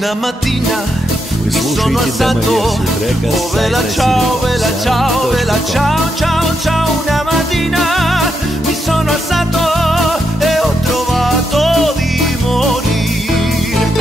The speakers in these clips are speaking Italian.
Una mattina mi sono alzato, oh vela ciao, vela ciao, vela ciao, ciao, ciao, una mattina mi sono alzato e ho trovato di morire.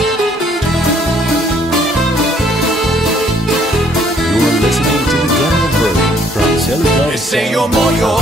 E se io muoio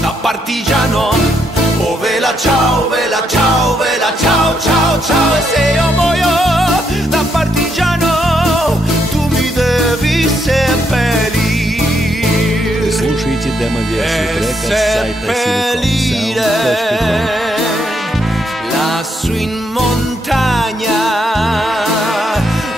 da partigiano, oh vela ciao, vela ciao, vela Слушайте демо-версию E трека с сайта seppellire siliconsound.com. lassù in montagna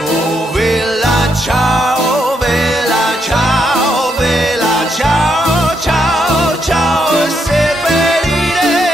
Oh vela ciao, vela ciao, vela ciao, ciao, ciao E seppellire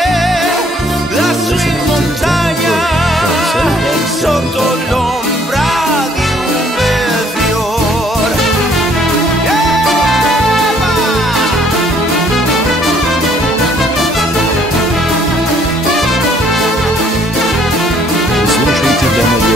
lassù in montagna Sotto l'ombra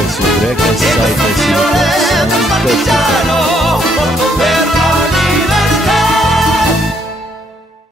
su reca sai